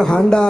ਰੁਪਿੰਦਰ ਹਾਂਡਾ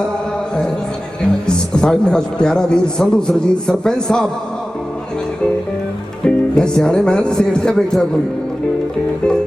ਸਾਡੇ ਮੇਰਾ ਪਿਆਰਾ ਵੀਰ ਸੰਧੂ ਸਰਜੀਤ ਸਰਪੰਚ ਸਾਹਿਬ। ਮੈਂ ਸਿਆਣੇ, ਮੈਂ ਸੇਠ ਤੇ ਬੈਠਾ ਕੋਈ।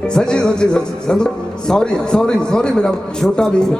ਸੱਚੀ ਸੱਚੀ ਸੱਚੀ ਸੰਧੂ ਸੌਰੀ ਸੌਰੀ ਸੌਰੀ ਮੇਰਾ ਛੋਟਾ ਵੀਰ।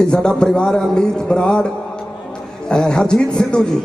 ਇਹ ਸਾਡਾ ਪਰਿਵਾਰ ਹੈ ਅਮੀਤ ਬਰਾੜ ਹਰਜੀਤ ਸਿੱਧੂ ਜੀ।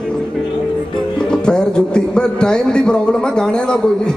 ਪੈਰ ਜੁੱਤੀ ਪਰ ਟਾਈਮ ਦੀ ਪ੍ਰੋਬਲਮ ਆ, ਗਾਣਿਆਂ ਦਾ ਕੋਈ ਨਹੀਂ।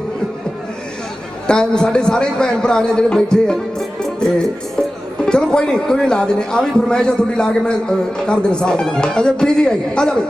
ਟਾਈਮ ਸਾਡੇ ਸਾਰੇ ਭੈਣ ਭਰਾ ਨੇ ਜਿਹੜੇ ਬੈਠੇ ਆ। ਤੇ ਚਲੋ ਕੋਈ ਨਹੀਂ ਕੋਈ ਨਹੀਂ ਲਾ ਦੇਣੇ ਆ ਵੀ ਫਰਮਾਇਸ਼ ਆ ਤੁਹਾਡੀ, ਲਾ ਕੇ ਮੈਂ ਕਰ ਦੇਣਾ ਸਾਥ ਦੇਣਾ ਅਜਾ ਪੀਜੀ ਆਈ ਆ ਜਾ ਬਈ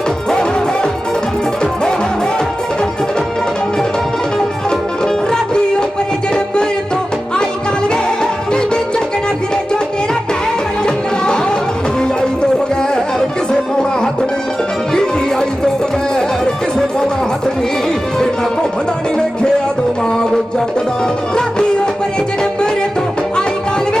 ਦਿਮਾਗ ਚੱਕਦਾ ਰਾਤੀ ਉੱਪਰ ਜੜਪਰ ਤੋਂ ਆਈ ਕਾਲ ਵੇ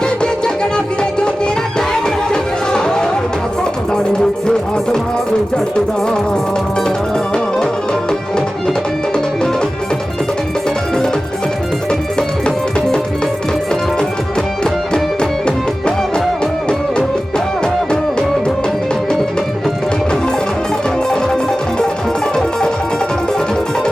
ਕਿਤੇ ਚੱਕਣਾ ਫਿਰੇ ਜੋ ਤੇਰਾ ਟਾਈਮ ਚੱਕਣਾ। ਘੁੰਮਦਾ ਨਹੀਂ ਵੇਖਿਆ ਦਿਮਾਗ ਚੱਕਦਾ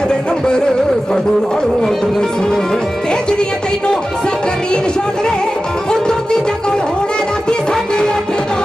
ਭੇਜਦੇ ਨੰਬਰ ਕਢਵਾਲੂ ਐਡਰੈਸ ਮੈਂ ਭੇਜਦੀਆਂ ਤੈਨੂੰ ਸਕਰੀਨ ਸ਼ਾਟ ਵੇ ਉਤੋਂ ਦੀ ਹੋਣਾ ਰਾਤੀ ਸਾਢੇ ਅੱਠ ਦਾ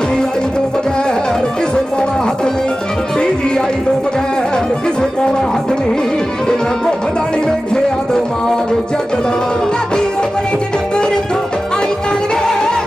ਬੀਜੀ ਆਈ ਤੋਂ ਬਗੈਰ ਕਿਸੇ ਮੋੜਾ ਹੱਥ ਨਹੀਂ। ਬੀਜੀ ਆਈ ਤੋਂ ਬਗੈਰ ਕਿਸੇ ਮੋੜਾ ਹੱਥ ਨਹੀਂ। ਇਹਨਾਂ ਘੁੰਮਦਾ ਨਹੀਂ ਵੇਖਿਆ ਦਿਮਾਗ ਚੱਕਦਾ ਰਾਤੀ ਉੱਪਰੇ ਜਨੰਬਰ ਤੋਂ ਆਈ ਕਾਲ ਵੇ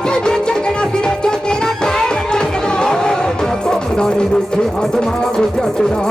ਕਿਤੇ ਚੱਕਣਾ ਫਿਰੇ ਜੋ ਤੇਰਾ ਟਾਈਮ ਚੱਕਣਾ ਘੁੰਮਦਾ ਨਹੀਂ ਵੇਖਿਆ ਦਿਮਾਗ ਚੱਕਦਾ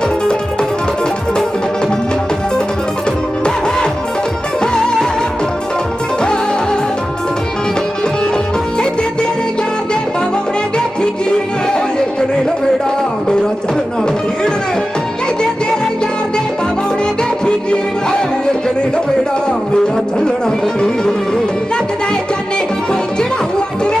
ਲੱਗਦਾ ਏ ਜਾਨੇ ਕੋਈ ਜਿਹੜਾ ਹੁਆ ਟਵੇ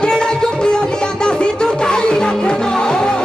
ਜਿਹੜਾ ਜੁੱਤੀਓ ਲਿਆਂਦਾ ਸੀ ਤੂੰ ਕਾਲੀ ਰੱਖਣਾ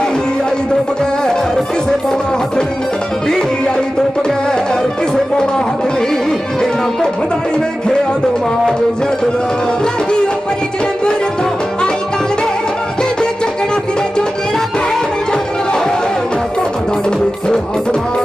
ਬੀਜੀ ਆਈ ਤੋਂ ਬਗੈਰ ਕਿਸੇ ਮੋੜਾ ਹੱਥ ਨਹੀਂ ਬੀਜੀ ਆਈ ਤੋਂ ਬਗੈਰ ਕਿਸੇ ਮੋੜਾ ਹੱਥ ਨਹੀਂ ਇਹਨਾਂ ਘੁੰਮਦਾ ਨਹੀਂ ਵੇਖਿਆ ਦਿਮਾਗ ਜੱਟਦਾ ਰਾਤੀ ਉੱਪਰੇ ਜਨੰਬਰ ਤੋਂ ਆਈ ਕਾਲ ਵੇ ਕਿਤੇ ਚੱਕਣਾ ਫਿਰੇ ਜੋ ਤੇਰਾ ਟਾਈਮ ਚੱਕਣਾ ਇਹਨਾਂ ਘੁੰਮਦਾ ਨਹੀਂ ਵੇਖਿਆ ਦਿਮਾਗ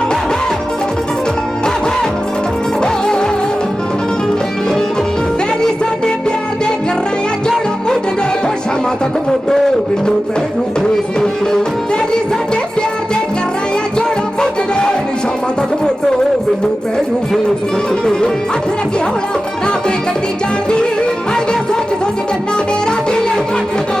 ਬਿੱਲੂ ਪੈ ਜੂ ਸਾਡੇ ਪਿਆਰ ਦੇ ਕਰਾਇਆ ਜੋੜਾ ਉੱਡਦੇ ਨੀ ਸ਼ਾਮਾਂ ਤੱਕ ਮੋਟੋ ਬਿੱਲੂ ਪੈ ਜੂ ਫੇਸਬੁੱਕ ਤੇ ਹੱਥ ਰੱਖੀ ਹੌਲਾ ਨਾ ਕੋਈ ਗੱਡੀ ਜਾਣਦੀ ਆਈਏ ਸੋਚ ਸੋਚ ਜੰਨਾ ਮੇਰਾ ਦਿਲ ਫਟਦਾ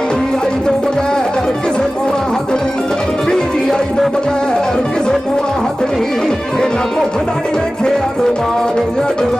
ਬੀਜੀ ਆਈ ਤੋਂ ਬਗੈਰ ਕਿਸੇ ਮੋੜਾ ਹੱਥ ਨਹੀਂ ਬੀਜੀ ਆਈ ਤੋਂ ਬਗੈਰ ਕਿਸੇ ਮੋੜਾ ਹੱਥ ਨਹੀਂ ਇਹਨਾਂ ਘੁੰਮਦਾ ਨਹੀਂ ਵੇਖਿਆ ਦਿਮਾਗ ਜੱਟਦਾ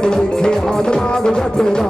ਨਹੀਂ ਵੇਖਿਆ ਦਿਮਾਗ ਜੱਟਦਾ।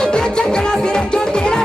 ਕਿਤੇ ਚੱਕਣਾ ਫਿਰੇ ਜੋ ਤੇਰਾ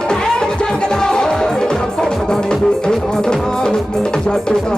ਇਹਨਾਂ ਘੁੰਮਦਾ ਨਹੀਂ ਵੇਖਿਆ ਦਿਮਾਗ ਜੱਟਦਾ।